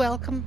welcome.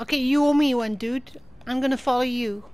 Okay, you owe me one, dude. I'm gonna follow you.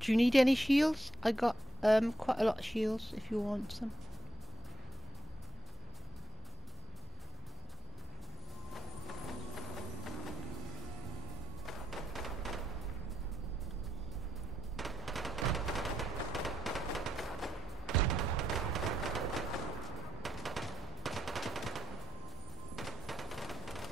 Do you need any shields? I got um quite a lot of shields if you want some.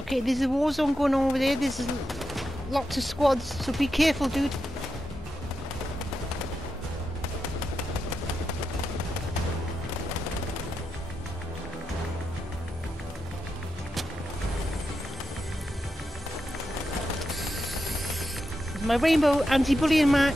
Okay, there's a war zone going on over there. There's a lots of squads, so be careful, dude. There's my rainbow anti-bullying mark.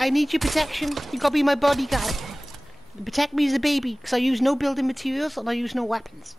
I need your protection. You gotta be my bodyguard. Protect me as a baby, because I use no building materials and I use no weapons.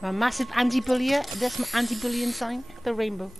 My massive anti-bullier. That's my anti-bullying sign. The rainbow.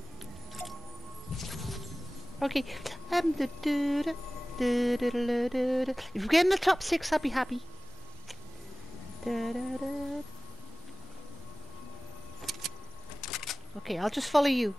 Okay. Um, da, da, da. If we get in the top six, I'll be happy. Okay, I'll just follow you.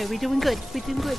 Okay, we're doing good. We're doing good.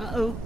Uh-oh.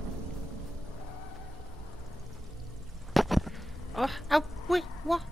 Oh, oh, wait, what?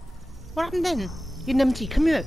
What happened then? You numpty, come here.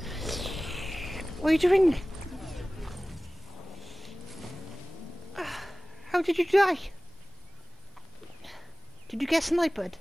What are you doing? Did you die? Did you get sniped?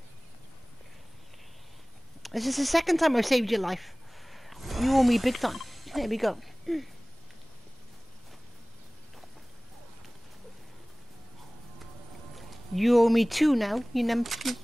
This is the second time I've saved your life. You owe me big time. There we go. You owe me two now, you numpty.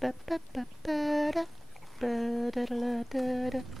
Ba ba ba ba da ba da da da da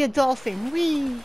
be a dolphin. Wee.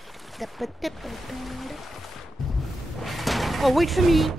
Oh, wait for me.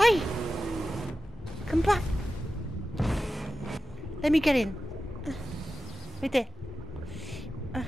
Hey. Come back. Let me get in. Right there. Uh,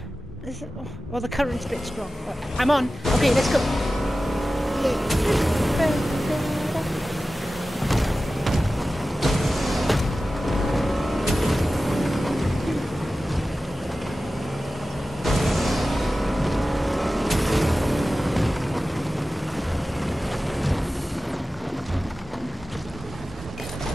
oh, oh, the current's a bit strong. Right, I'm on. Okay, let's go.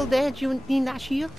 Shield there. Do you need that shield?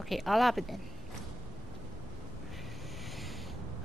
Okay, I'll have it then.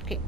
Okay.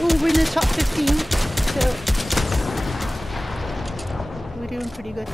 Ooh, we're in the top 15, so we're doing pretty good.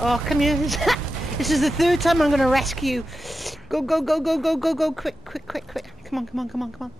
Oh, come here. this is the third time I'm going to rescue. Go, go, go, go, go, go, go. Quick, quick, quick, quick. Come on, come on, come on, come on.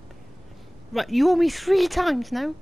Right, you owe me three times now.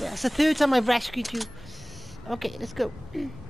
That's the third time I've rescued you. Okay, let's go.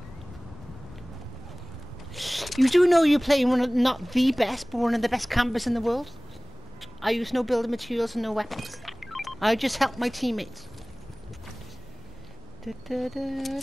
You do know you're playing one of, not the best, but one of the best campers in the world? I use no building materials and no weapons. I just help my teammates. Da, da, da.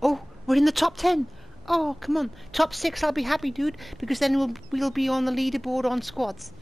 Oh, we're in the top 10. Oh, come on. Top 6, I'll be happy, dude, because then we'll, we'll be on the leaderboard on squads.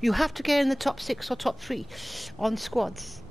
You have to get in the top 6 or top 3 on squads.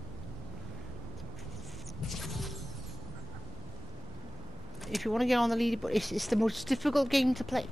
If you want to get on the leaderboard, it's, it's the most difficult game to play.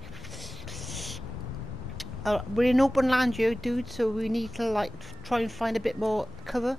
Uh, we're in open land here, dude, so we need to like try and find a bit more cover.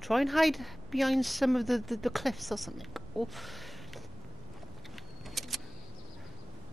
Try and hide behind some of the, the, the cliffs or something. Or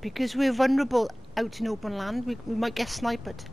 because we're vulnerable out in open land, we, we might get sniped.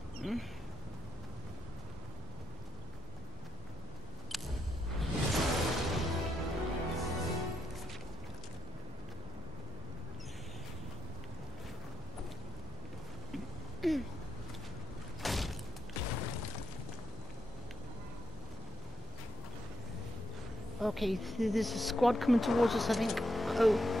Okay, there's a squad coming towards us, I think. Oh.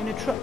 In a truck.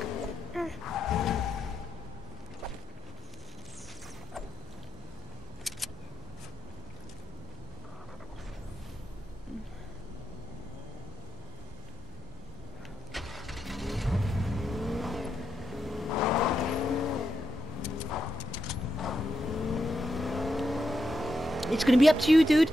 It's gonna be up to you, dude.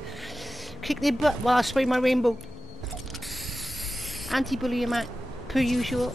Kick their butt while I spray my rainbow. Anti-bully man, per usual,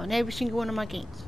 on every single one of my games.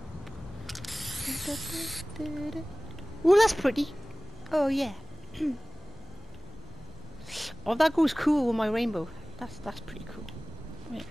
Oh, that's pretty. Oh yeah. oh, that goes cool with my rainbow. That's that's pretty cool. Yeah.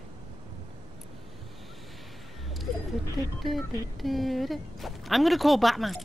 I'm gonna call Batman.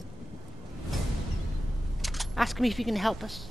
Ask him if he can help us.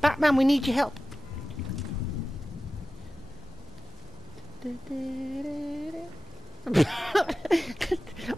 Batman, we need your help.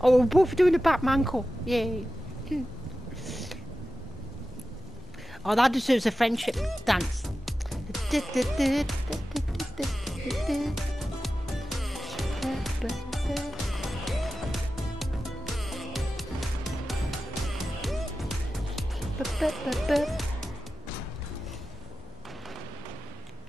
Oh, we're both doing a Batman call. Yay. Oh, that deserves a friendship dance.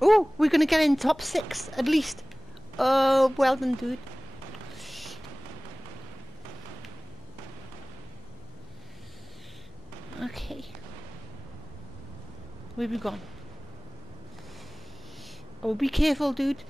Oh, we're gonna get in top six at least. Oh, well done, dude. Okay. Where have we gone? Oh, be careful, dude.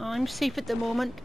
I'm safe at the moment.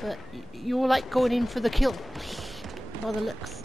But you're like going in for the kill. By the looks.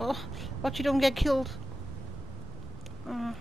Oh, watch you don't get killed. Uh.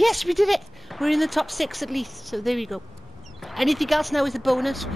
Yes, we did it! We're in the top six at least, so there we go. Anything else now is a bonus.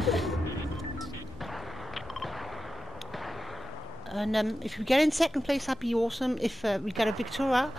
And um, if we get in second place, that'd be awesome. If uh, we get a Victoria,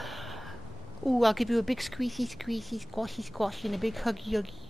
oh, I'll give you a big squeezy, squeezy, squashy, squashy, and a big huggy, huggy.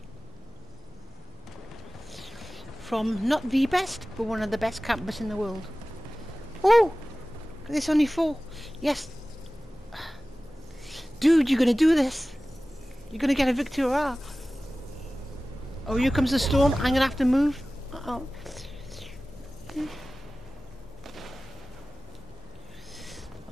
From not the best, but one of the best campers in the world. Oh, there's only four. Yes. Dude, you're gonna do this. You're gonna get a Victoria. Oh, here comes the storm. I'm gonna have to move. Uh oh.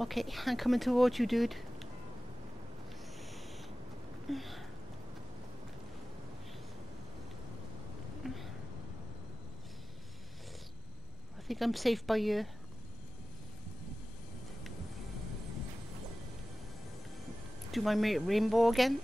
Okay, I'm coming towards you, dude. I think I'm safe by you. Do my rainbow again?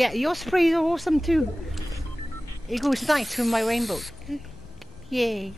Yeah, your sprays are awesome too. It goes nice with my rainbow. Yay.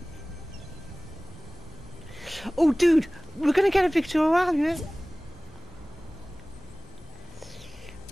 Oh dude, we're gonna get a Victory Royale here.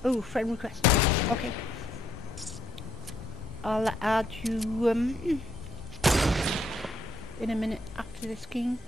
Oh, friend request. Okay. I'll add you um, in a minute after this game.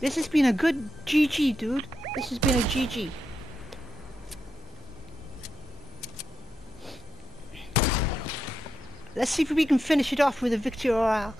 This has been a good GG, dude. This has been a GG. Let's see if we can finish it off with a victory royale.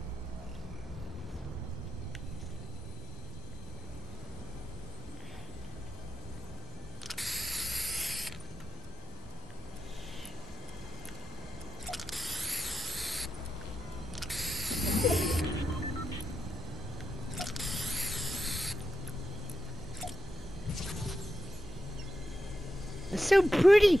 It's so pretty.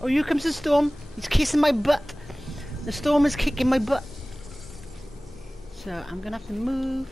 Oh, here comes the storm. He's kissing my butt. The storm is kicking my butt. So I'm gonna have to move.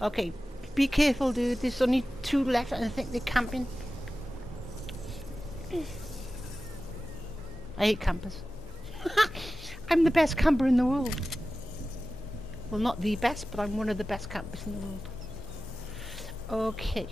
Okay, be careful, dude. There's only two left, and I think they're camping. I hate campers. I'm the best camper in the world. Well, not the best, but I'm one of the best campers in the world. Okay.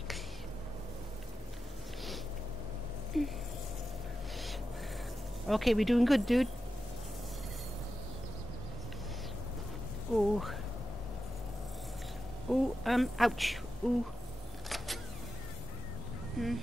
Okay, we're doing good, dude. Oh. Oh, um, ouch. Ooh. Hmm.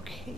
Okay.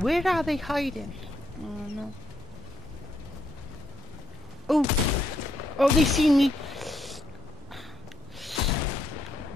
Where are they hiding? Oh, no. Oh! Oh, they seen me!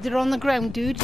They're on the ground, dude.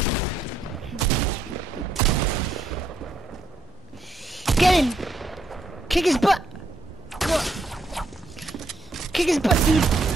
Get him! Kick his butt! Kick his butt, dude!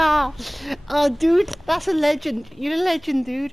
Oh! Oh, dude, that's a legend. You're a legend, dude.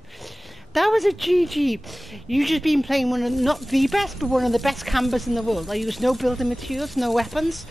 That was a GG. You've just been playing one of, not the best, but one of the best campers in the world. I used no building materials, no weapons,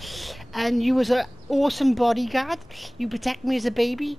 and you was an awesome bodyguard. You protect me as a baby.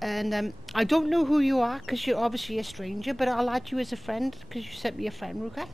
And um, I don't know who you are because you're obviously a stranger, but I'll add you as a friend because you sent me a friend request.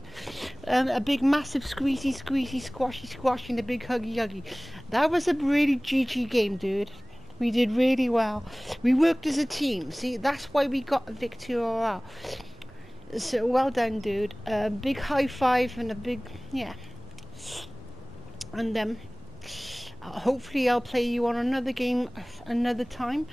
Um, a big, massive, squeezy, squeezy, squashy, squashy, and a big huggy, huggy. That was a really GG game, dude. We did really well. We worked as a team. See, that's why we got a victory. So well done, dude. A big high five and a big yeah. And um, hopefully I'll play you on another game another time.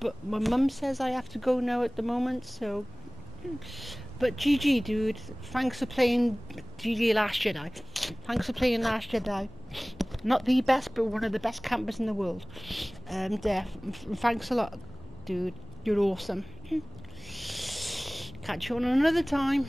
But my mum says I have to go now at the moment, so. But GG, dude. Thanks for playing GG Last Jedi. Thanks for playing Last Jedi not the best, but one of the best campers in the world. And uh, thanks a lot, dude. You're awesome. Catch you on another time.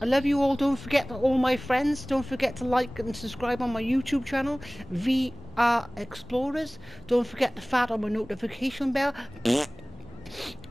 I love you all. Don't forget all my friends. Don't forget to like and subscribe on my YouTube channel, VR Explorers. Don't forget to fat on my notification bell.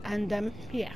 and um, yeah.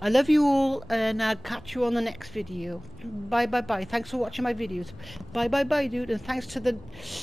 I love you all and I'll catch you on the next video. Bye bye bye. Thanks for watching my videos. Bye bye bye dude and thanks to the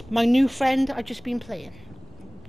my new friend I've just been playing.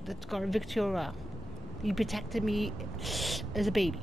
that's got a Victoria. Uh, he protected me as a baby.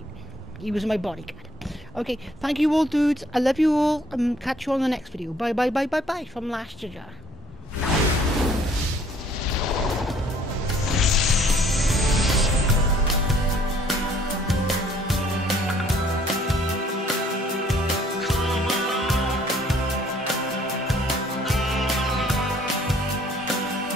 He was my bodyguard. Okay, thank you all dudes. I love you all. and catch you on the next video. Bye bye bye bye bye from Last Jedi.